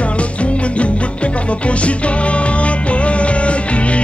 The scarlet woman who would pick on the bush she thought would be.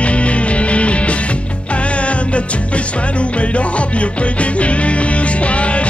And the two-faced man who made a hobby of breaking his wife's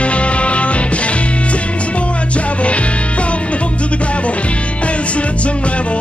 heart. Seems the more I travel from the bum to the gravel, and slits and revel,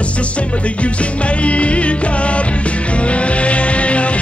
same, but they're using makeup. Well,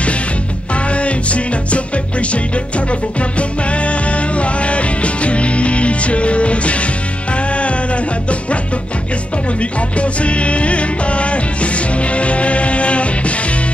I've seen acts of every shade of terrible man-like creatures. And I had the breath of blackest stone when the opals in my cell.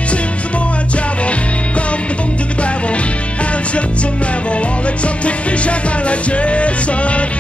Seems the more I travel, from the boom to the gravel, and sets unravel all exotic fish I find like Jason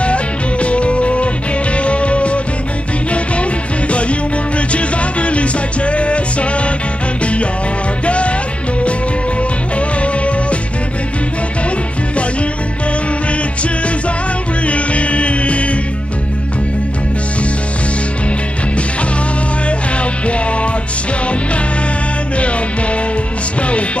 go.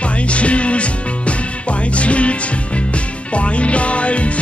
Fine shoes, fine sweets, fine knives.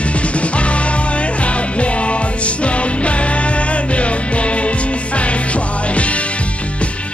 I have watched the animals and cry.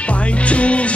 Fine tools,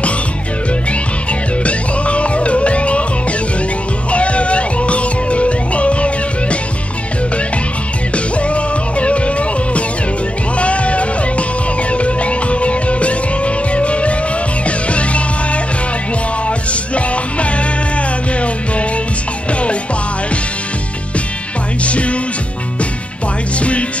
sweets,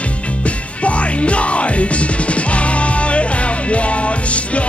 fine knives. I have watched the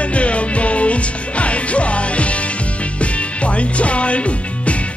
animals and cry. Find time,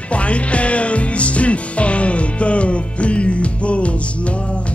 find ends to other people's lives.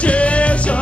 Jason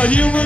The human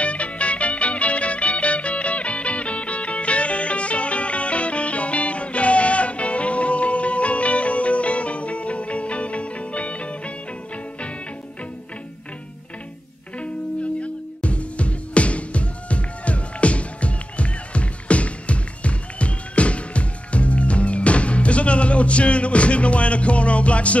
old tune that was hidden away in a corner on Black Sea.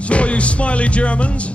So all you smiley Germans.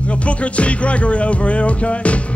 We got Booker T. Gregory over here, okay?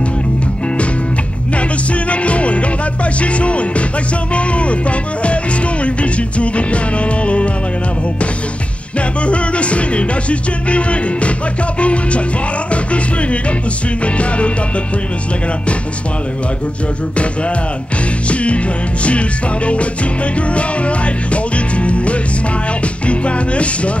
Like some allure from her head is going Reaching to the ground and all around like an Navajo painting Never heard her singing, now she's gently ringing. Like copper wind chimes, what on earth is ringing Up the stream, the cat who got the cream is licking her And smiling like her judge her cousin She claims she's found a way to make her own light All you do is smile, you banish the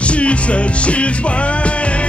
she said she's burning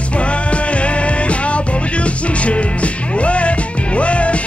she's burning. I'll probably give some shakes. Wait, wait.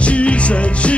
She said she's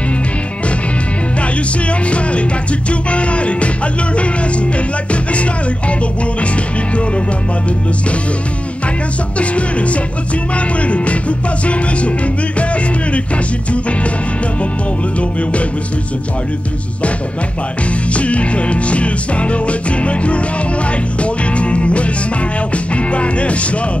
with sweets tiny things is like a bite. She claims she has found a way to make her own light. All you do is smile, you banish the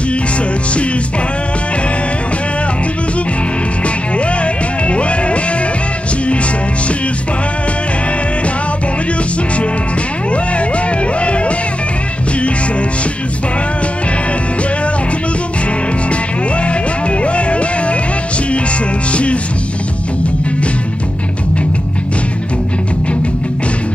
she said she's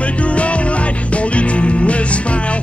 make her. All you do is smile.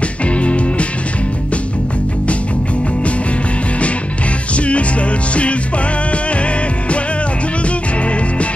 She said she's.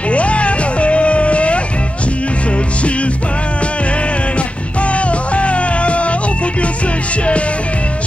Whoa! She said she's burning. Oh.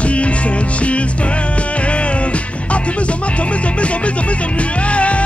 She said she's burning. Optimism, optimism, optimism, optimism, yeah.